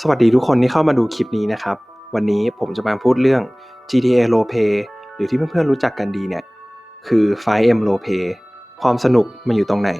สวัสดีทุกคนที่เข้ามาดูคลิปนี้นะครับ วันนี้ผมจะมาพูดเรื่อง GTA Roleplay หรือที่เพื่อนๆรู้จักกันดีเนี่ย คือ 5M Roleplay ความสนุกมันอยู่ตรงไหน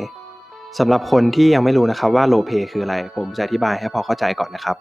สำหรับคนที่ยังไม่รู้นะครับว่า Roleplay คืออะไร ผมจะอธิบายให้พอเข้าใจก่อนนะครับ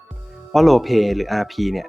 ว่า Roleplay หรือ RP เนี่ย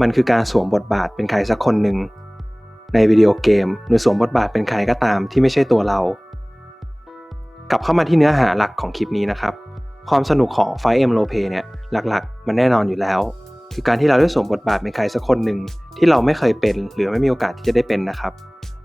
มันคือการสวมบทบาทเป็นใครสักคนหนึ่งในวิดีโอเกม หรือสวมบทบาทเป็นใครก็ตามที่ไม่ใช่ตัวเรา กลับเข้ามาที่เนื้อหาหลักของคลิปนี้นะครับ ความสนุกของ 5M r o l e p l a y เนี่ยหลักๆ มันแน่นอนอยู่แล้ว คือการที่เราได้สวมบทบาทเป็นใครสักคนหนึ่งที่เราไม่เคยเป็น หรือไม่มีโอกาสที่จะได้เป็นนะครับ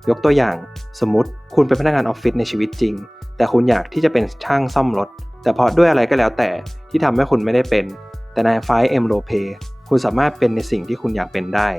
ยกตัวอย่างสมมติคุณเป็นพนักงานออฟฟิศในชีวิตจริง แต่คุณอยากที่จะเป็นช่างซ่อมรถ แต่เพราะด้วยอะไรก็แล้วแต่ที่ทำให้คุณไม่ได้เป็น แต่ใน 5M r o l e p l a y คุณสามารถเป็นในสิ่งที่คุณอยากเป็นได้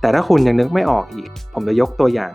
แต่ถ้าคุณยังนึกไม่ออกอีก ผมจะยกตัวอย่าง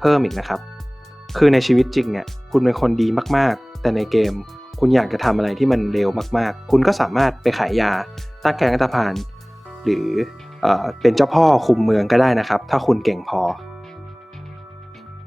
เพิ่มอีกนะครับ คือในชีวิตจริงเนี่ยคุณเป็นคนดีมากๆ แต่ในเกม คุณอยากจะทำอะไรที่มันเร็วมากๆ คุณก็สามารถไปขายยาตั้งแกงอัตพาน หรือเอเป็นเจ้าพ่อคุมเมืองก็ได้นะครับ ถ้าคุณเก่งพอ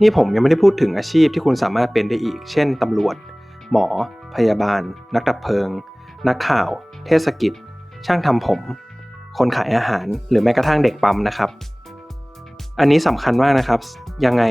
นี่ผมยังไม่ได้พูดถึงอาชีพที่คุณสามารถเป็นได้อีก เช่นตำรวจ หมอ พยาบาล นักดับเพลิง นักข่าว เทศกิจ ช่างทำผม คนขายอาหาร หรือแม้กระทั่งเด็กปั๊มนะครับ อันนี้สำคัญมากนะครับ ยังไง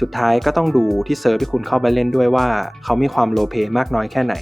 สุดท้ายก็ต้องดูที่เซิร์ฟที่คุณเข้าไปเล่นด้วยว่า เขามีความโลเพมากน้อยแค่ไหน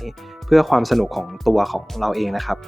เพื่อความสนุกของตัวของเราเองนะครับ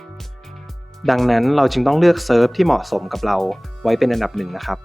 ดังนั้นเราจึงต้องเลือกเซิร์ฟที่เหมาะสมกับเราไว้เป็นอันดับหนึ่งนะครับ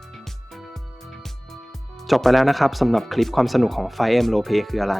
จบไปแล้วนะครับสำหรับคลิปความสนุกของ 5M r o l e p l a y คืออะไร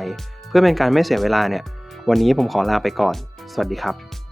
เพื่อเป็นการไม่เสียเวลาเนี่ย วันนี้ผมขอลาไปก่อน สวัสดีครับ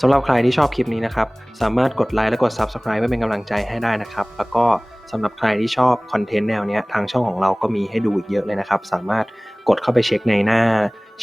สำหรับใครที่ชอบคลิปนี้นะครับ สามารถกดไลค์และกด Subscribe เพื่อเป็นกำลังใจให้ได้นะครับ แล้วก็สำหรับใครที่ชอบคอนเทนต์แนวนี้ทางช่องของเราก็มีให้ดูอีกเยอะเลยนะครับ สามารถกดเข้าไปเช็คในหน้า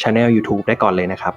Channel YouTube ได้ก่อนเลยนะครับ